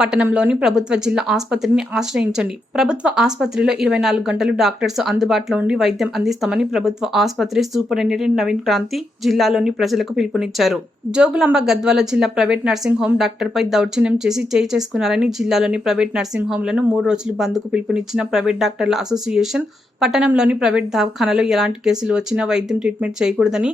పట్టణంలోని ప్రభుత్వ జిల్లా ఆసుపత్రిని ఆశ్రయించండి. ప్రభుత్వ ఆసుపత్రిలో ఇరవై నాలుగు గంటలు డాక్టర్స్ అందుబాటులో ఉండి వైద్యం అందిస్తామని ప్రభుత్వ ఆసుపత్రి సూపరింటెండెంట్ నవీన్ క్రాంతి జిల్లాలోని ప్రజలకు పిలుపునిచ్చారు. జోగులాంబ గద్వాల జిల్లా ప్రైవేట్ నర్సింగ్ హోం డాక్టర్పై దౌర్జన్యం చేసి చేయి చేసుకున్నారని జిల్లాలోని ప్రైవేట్ నర్సింగ్ హోంలను మూడు రోజులు బంద్కు పిలుపునిచ్చిన ప్రైవేట్ డాక్టర్ల అసోసియేషన్ పట్టణంలోని ప్రైవేట్ దవాఖానలో ఎలాంటి కేసులు వచ్చినా వైద్యం ట్రీట్మెంట్ చేయకూడదని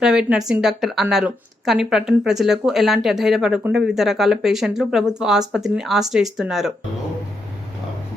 ప్రైవేట్ నర్సింగ్ డాక్టర్ అన్నారు. కానీ పట్టణ ప్రజలకు ఎలాంటి అధైర్యపడకుండా వివిధ రకాల పేషెంట్లు ప్రభుత్వ ఆసుపత్రిని ఆశ్రయిస్తున్నారు.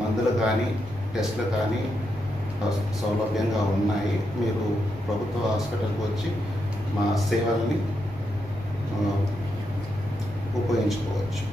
మందులు కానీ టెస్టులు కానీ సౌలభ్యంగా ఉన్నాయి. మీరు ప్రభుత్వ హాస్పిటల్కి వచ్చి మా సేవల్ని ఉపయోగించుకోవచ్చు.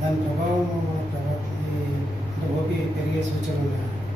దాని ప్రభావం మన ప్రభావం ఈ అంటే ఓపీ పెరిగే సూచనలు ఉన్నాయి. ఆ,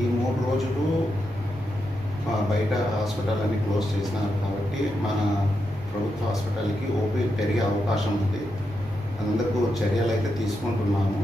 ఈ మూడు రోజులు బయట హాస్పిటల్ అన్ని క్లోజ్ చేసినారు కాబట్టి మన ప్రభుత్వ హాస్పిటల్కి ఓపీ పెరిగే అవకాశం ఉంది. అందుకు చర్యలు అయితే తీసుకుంటున్నాము.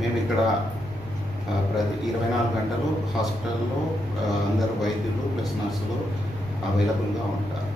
మేము ఇక్కడ ప్రతి ఇరవై నాలుగు గంటలు హాస్పిటల్లో అందరు వైద్యులు ప్లస్ నర్సులు అవైలబుల్గా ఉంటారు.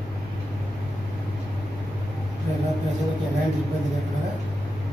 ఎలా ప్రజలకు ఎలాంటి ఇబ్బంది లేకుండా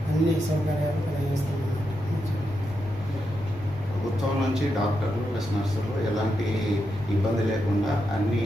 అన్ని సౌకర్యాలు కలిగిస్తున్నాం ప్రభుత్వం నుంచి డాక్టర్లు ప్లస్ నర్సులు ఎలాంటి ఇబ్బంది లేకుండా అన్ని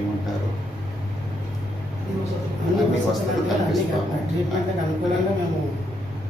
ఏమంటారు? అన్ని వసతులు కల్పిస్తాము.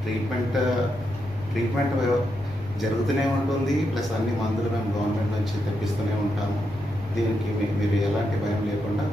ట్రీట్మెంట్ ట్రీట్మెంట్ జరుగుతూనే ఉంటుంది. ప్లస్ అన్ని మందులు మేము గవర్నమెంట్ నుంచి తెప్పిస్తూనే ఉంటాము. దీనికి మీరు ఎలాంటి భయం లేకుండా